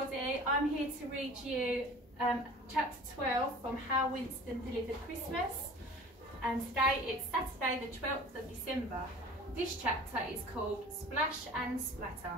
everybody, I'm here to read you um, chapter 12 from How Winston Delivered Christmas and today it's Saturday the 12th of December. This chapter is called Splash and Splatter.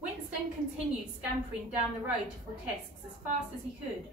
Winston continued scampering down the road to Fortesques as fast as he could.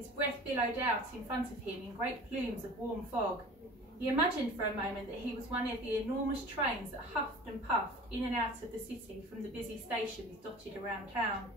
His breath billowed out in front of him in great plumes of warm fog. He imagined for a moment that he was one of the enormous trains that huffed and puffed in and out of the city from the busy stations dotted around town.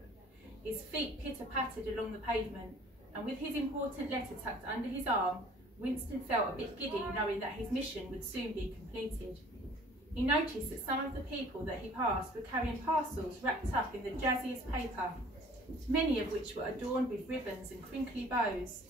His feet pitter-pattered along the pavement, and with his important letter tucked under his arm, Winston felt a bit giddy knowing that his mission would soon be completed. He noticed that some of the people that he passed were carrying parcels wrapped up in the jazziest paper, many of which were adorned with ribbons and crinkly bows.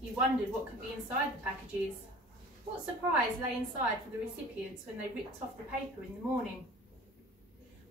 He wondered what could be inside the packages what surprise lay inside for the recipients when they ripped off the paper in the morning?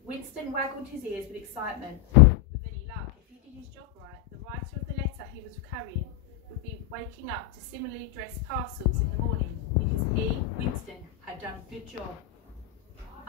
Winston waggled his ears with excitement. With any luck, if he did his job right, the writer of the letter he was carrying would be waking up to similarly dressed parcels in the morning because he, Winston, had done a good job.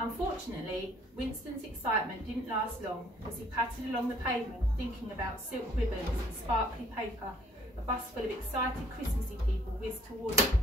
Unfortunately, Winston's excitement didn't last long as he pattered along the pavement thinking about silk ribbons and sparkly paper, a bus full of excited Christmassy people whizzed towards him.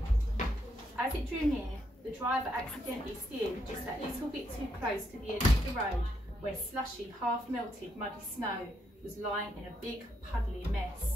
As it drew near, the driver accidentally steered just a little bit too close to the edge of the road where slushy, half-melted muddy snow was lying in a big, puddly mess.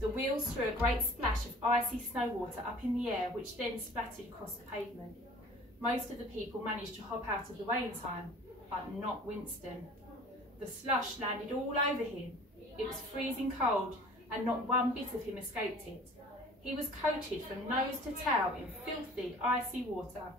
The wheels threw a great splash of icy snow water up in the air which then splattered across the pavement. Most of the people managed to hop out of the way in time, but not Winston. The slush landed all over him. It was freezing cold and not one bit of him escaped it. He was coated from nose to tail in filthy, icy water.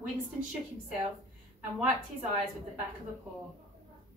Winston shook himself and wiped his eyes with the back of a paw.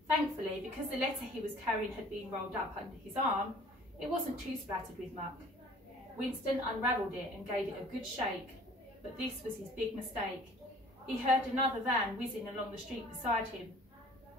Thankfully, because the letter he was carrying had been rolled up under his arm, it wasn't too splattered with muck. Winston unravelled it and gave it a good shake, but this was his big mistake. He heard another van whizzing along the street beside him.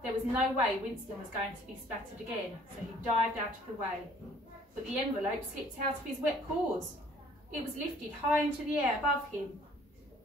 There was no way Winston was going to be splattered again, so he dived out of the way but the envelope slipped out of his wet paws. It was lifted high into the air above him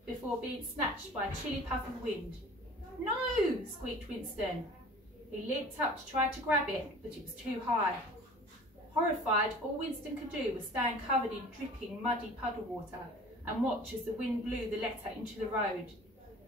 before being snatched by a chilly puff of wind. No, squeaked Winston. He leaped up to try to grab it, but it was too high. Horrified, all Winston could do was stand covered in dripping, muddy puddle water and watch as the wind blew the letter into the road.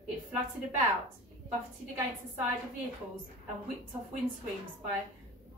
It fluttered about, buffeted against the side of vehicles and whipped off windscreens by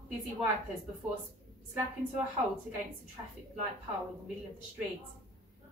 busy wipers before slapping into a halt against a traffic light pole in the middle of the street.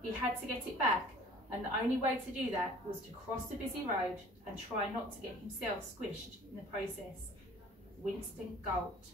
He had to get it back, and the only way to do that was to cross the busy road and try not to get himself squished in the process. Winston gulped.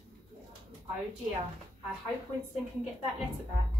Oh dear, I hope Winston can get that letter back,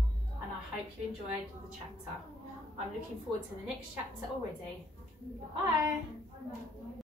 and I hope you enjoyed the chapter. I'm looking forward to the next chapter already. Bye.